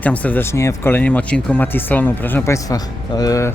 Witam serdecznie w kolejnym odcinku Matislonu. Proszę Państwa, e,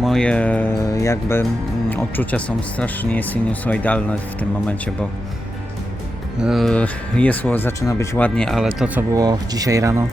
moje jakby mm, odczucia są strasznie sinusoidalne w tym momencie, bo e, jest, zaczyna być ładnie, ale to co było dzisiaj rano,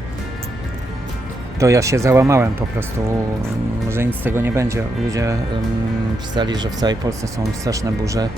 to ja się załamałem po prostu, mm, że nic z tego nie będzie. Ludzie mm, pisali, że w całej Polsce są straszne burze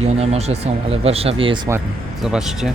i one może są, ale w Warszawie jest ładnie. Zobaczcie.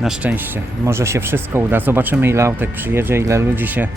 Na szczęście. Może się wszystko uda. Zobaczymy ile autek przyjedzie, ile ludzi się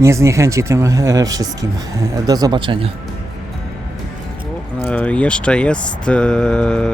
nie zniechęci tym e, wszystkim. E, Do zobaczenia. E, Jeszcze jest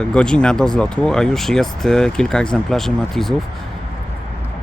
godzina do zlotu, a już jest kilka egzemplarzy Matizów.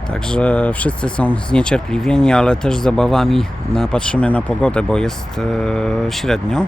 Także wszyscy są zniecierpliwieni, ale też z obawami patrzymy na pogodę, bo jest średnio.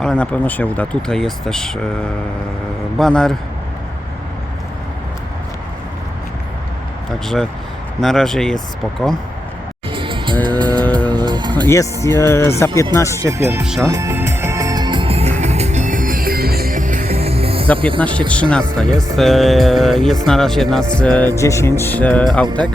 Ale na pewno się uda. Tutaj jest też baner. Także na razie jest spoko. E, Jest e, za 15 pierwsza. Za 15.13 jest. e, Jest na razie nas e, 10 e, autek.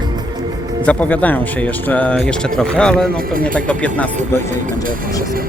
Zapowiadają się jeszcze, jeszcze trochę, ale no pewnie tak do 15 dojdzie i będzie wszystko.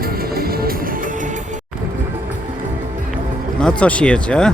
No coś jedzie.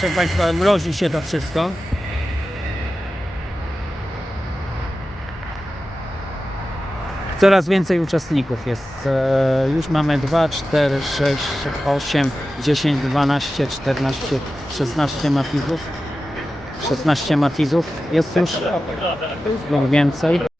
Proszę Państwa, mrozi się to wszystko. Coraz więcej uczestników jest. E, już mamy 2, 4, 6, 8, 10, 12, 14, 16 matizów. 16 matizów jest już lub więcej.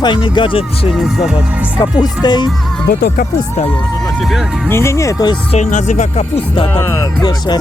Fajny gadżet przyniósł, zobacz. Z kapustej, bo to kapusta jest. Dla ciebie? Nie, nie, nie, to jest się nazywa kapusta, tak, tak. wiesz. e,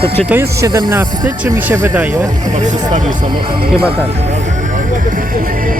To czy to jest 17, czy mi się wydaje? Chyba przestawił samochód. Chyba tak.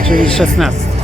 Czyli 16.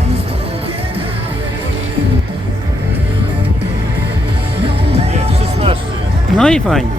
No i fajnie.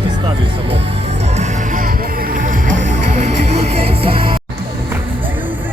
Przestawił samochód.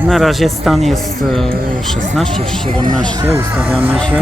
Na razie stan jest e, 16 czy 17, ustawiamy się.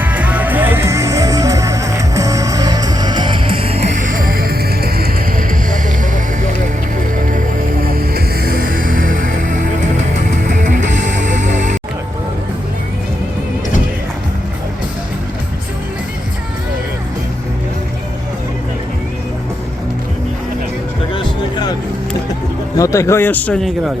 No tego jeszcze nie grali.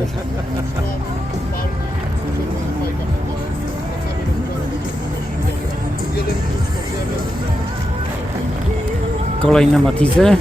Kolejne matizy.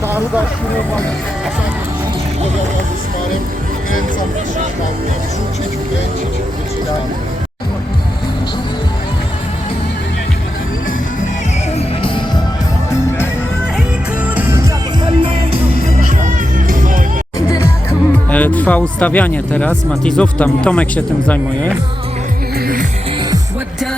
Targa powiadała ze smarem, krzyżami, wrzucić, wytrzymać. Trwa ustawianie teraz matizów, tam Tomek się tym zajmuje.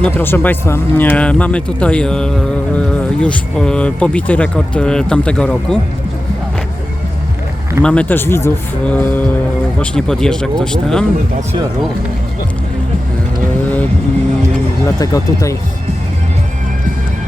No proszę Państwa, e, mamy tutaj e, już e, pobity rekord tamtego roku. Mamy też widzów, właśnie podjeżdża ktoś tam. Dlatego tutaj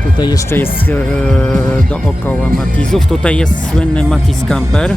tutaj jeszcze jest e, dookoła Matizów. Tutaj jest słynny Matiz Camper.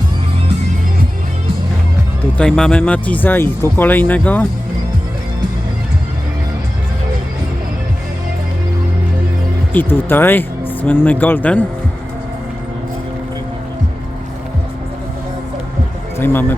Tutaj mamy Matiza i tu kolejnego. I tutaj słynny Golden. Tutaj mamy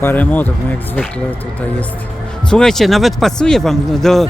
parę modów, no jak zwykle tutaj jest. Słuchajcie, nawet pasuje wam do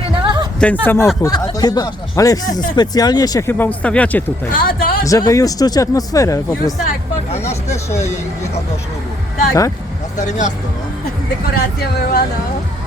ten samochód. to Chyba, ale specjalnie się chyba ustawiacie tutaj, A to? żeby już czuć atmosferę po Już prostu. tak, poszło. A nasz też e, jechał do ślubu. Tak, Tak? Na Stare Miasto, no. dekoracja była, no.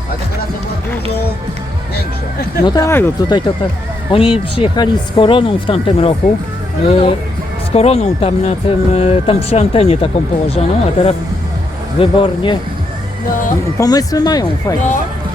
Ale dekoracja była dużo większa. No tak, no tutaj to tak. Oni przyjechali z koroną w tamtym roku. e, Z koroną tam na tym, e, tam przy antenie taką położoną, a teraz wybornie. No, Pomysły mają fajnie. no.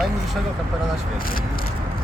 Najmniejszego kampera na świecie.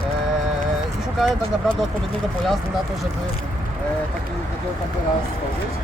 E, I szukałem tak naprawdę odpowiedniego pojazdu na to, żeby e, taki, takiego kampera stworzyć.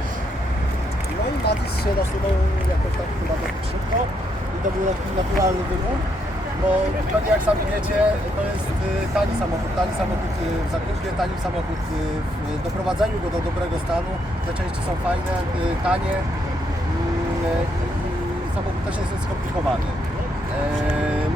No i Matis się nasunął jakoś tak chyba dosyć szybko i to był taki naturalny wybór. Bo pewnie jak sami wiecie, to jest y, tani samochód, tani samochód y, w zakupie, tani samochód w doprowadzeniu go do dobrego stanu. Te części są fajne, tanie mm, i samochód też jest skomplikowany.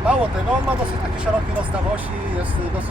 E, Mało tego, on ma dosyć taki szeroki rozstaw osi, jest dosyć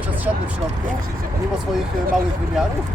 przestrzenny, w środku, mimo swoich y, małych wymiarów.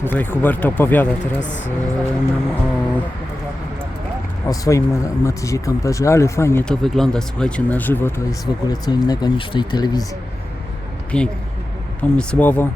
Tutaj Hubert opowiada teraz e, nam o, o swoim Matizie kamperze, ale fajnie to wygląda, słuchajcie, na żywo to jest w ogóle co innego niż w tej telewizji. Pięknie, pomysłowo,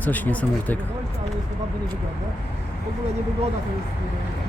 coś niesamowitego. ale jest to bardzo niewygodne. W ogóle niewygoda to jest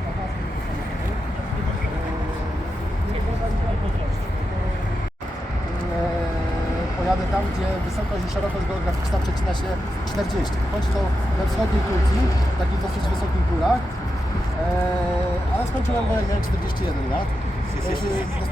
Pojadę tam, gdzie wysokość i szerokość geograficzna przecina się 40. Chodzi to we wschodniej Turcji, w takich dosyć wysokich górach. Eee, ale skończyłem go jak miałem 41 lat.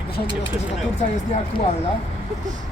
Doszedłem do wniosku, że ta Turcja jest nieaktualna.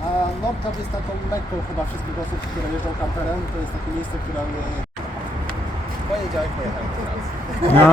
A Nordkap jest taką mekką chyba wszystkich osób, które jeżdżą kamperem. To jest takie miejsce, które mnie... Poniedziałek pojechałem teraz. No.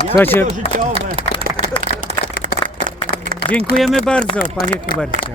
Słuchajcie, dziękujemy bardzo, panie Hubercie.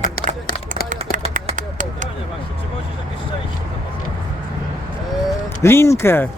Linkę.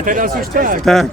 I teraz już tak. Tak.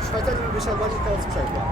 W Szwajcarii wysiadła linka od sprzęgła.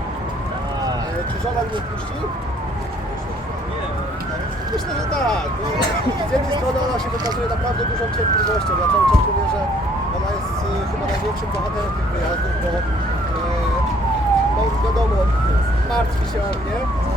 Czy żona mnie puści? Nie. Myślę, że tak. No, z jednej strony ona się wykazuje naprawdę dużą cierpliwością. Ja cały czas mówię, że ona jest e, chyba największym bohaterem tych wyjazdów, bo e, no, wiadomo, martwi się o mnie, e,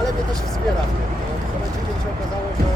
ale mnie też wspiera w tym. No, W momencie, kiedy się okazało, że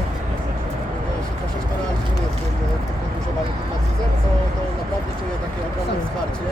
e, się troszeczkę realizuję w tym, w tym podróżowaniu tym Matizem, to, to naprawdę czuję takie ogromne wsparcie.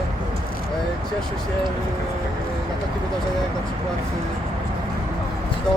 E, Cieszę się e, na takie wydarzenia jak na przykład e, do,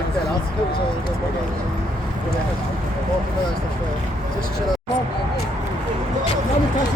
jak teraz, że, że mogę pojechać, poopowiadać to swoje. Cieszę się na no, Mamy czas,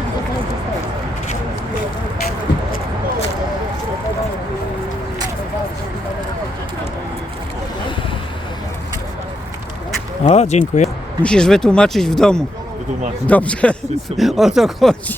O, dziękuję. Musisz wytłumaczyć w domu. Wytłumaczę. Dobrze. O co chodzi?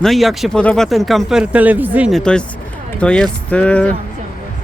No i jak się podoba ten kamper telewizyjny? To jest, to jest e,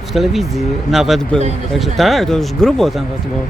w telewizji nawet był. Także tak, to już grubo tam było.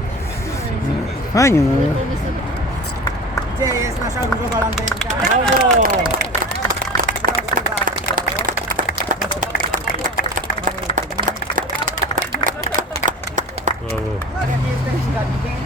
No, Fajnie, no. Gdzie jest nasza różowa landrynka? Proszę bardzo. Jak jesteś gabikiem,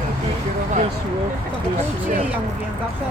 to kupujcie, ja mówiłem zawsze,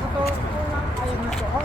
no to ona, a jednak to on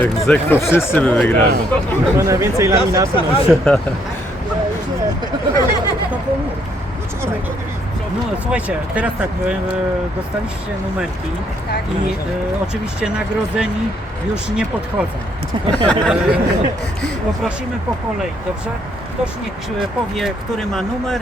Egzek to wszyscy by wygrali. Ma najwięcej laminatu. No słuchajcie, teraz tak, e, dostaliście numerki i e, oczywiście nagrodzeni już nie podchodzą. E, poprosimy po kolei, dobrze? Ktoś niech e, powie, który ma numer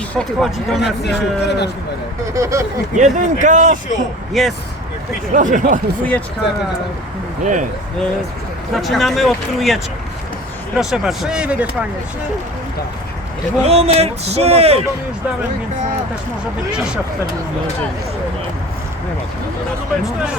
i podchodzi do nas. E, Jedynka! jest dwójeczka. Nie. Zaczynamy od trójeczki. Proszę bardzo. trzy wybierz panie, trzy. Numer 3! Dwóm już dałem, więc e, też może być cisza w pewnym momencie.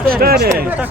No, Cztery. Tak,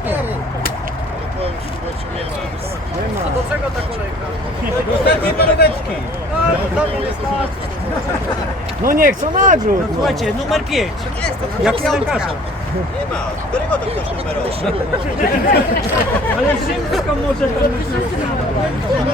No nie chcą nagród. no, słuchajcie, numer 5. Jak lękarza. Ale Rzymsko może to być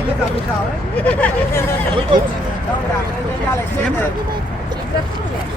Nie zamykałem. Dobra, będę dalej, siedem.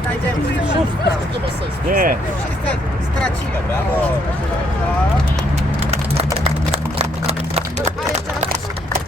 Znajdziemy szóstka. Nie. Wszyscy stracili. Rameczki.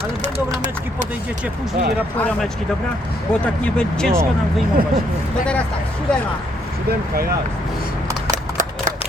Ale będą rameczki, podejdziecie później rap po rameczki, dobra? Bo tak nie będzie ciężko nam wyjmować. To teraz tak, siódema. Siódemka, ja.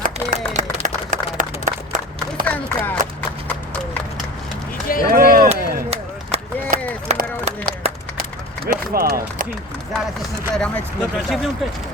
Tak jest. Ósemka. Jest, numer osiem. Wytrwał. Zaraz jeszcze te rameczki. Dobra, dziewiąteczka.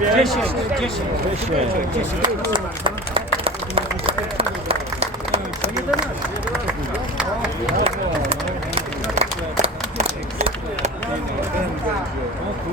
Dziesięć, dziesięć. Dziesięć. Jedenaście.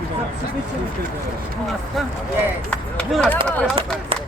Za przybycie dwunastka? Jest. Dwunastka, proszę bardzo.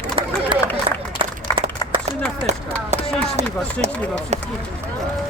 Trzynasteczka. Szczęśliwa, szczęśliwa. Wszystkich.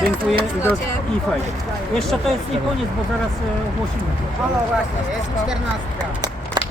Dziękuję i, do, i fajnie. Jeszcze to jest nie koniec, bo zaraz e, ogłosimy. Halo, właśnie, jest czternastka.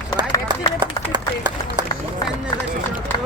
Słuchaj, jak tyle pustych tych. Cenne rzeczy w środku.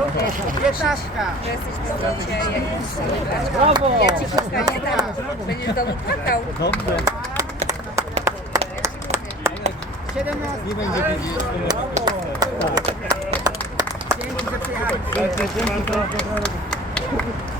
Piętnastka. Jesteś w robocie, jak już Brawo! Ja ci zostanie tam, będziesz domu płakał. Dobrze. Siedemnastka. Dzięki, że przyjechałeś. To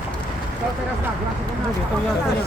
teraz tak, Mówię, to teraz.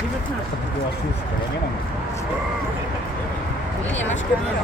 Dziewiętnastka. Nie masz kamery.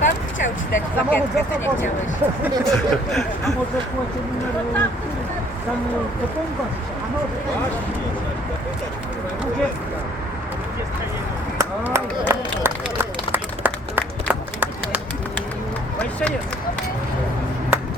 Pan chciał ci dać plakietkę, ty nie chciałeś. A może płacie numer e, tam e, do pompa? A. Dwadzieścia jest.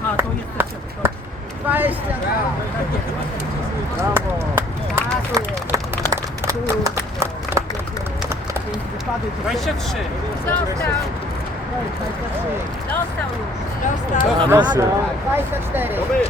A, to jesteście. To... Dwadzieścia dwa. Brawo. Czasu jest. Pięć wypadek. 23. Dostał. Dostał już. Dostał. Nosy. 24.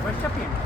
Dwadzieścia pięć.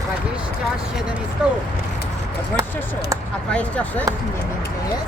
Dwadzieścia siedem jest tu. A 26. A 26? Nie wiem gdzie jest.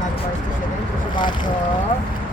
Na 27, proszę bardzo.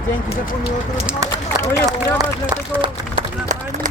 Dzięki, że pomimo trudności. To jest sprawa dla tego, dla pani,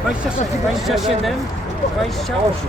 27, 28.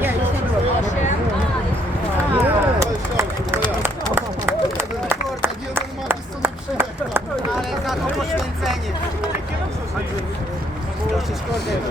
Nie, już nie było. Ale za to poświęcenie.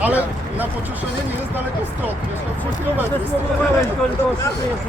Ale na pocieszenie nie jest daleko stąd. Mieszkam 3 km. Spróbowałeś go, tylko oszukujesz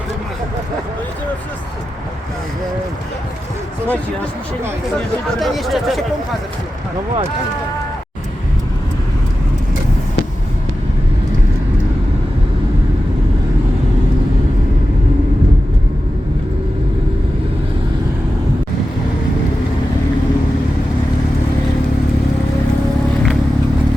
Słuchajcie, aż mi się nie A ten jeszcze to się pompa zepsuła. No właśnie.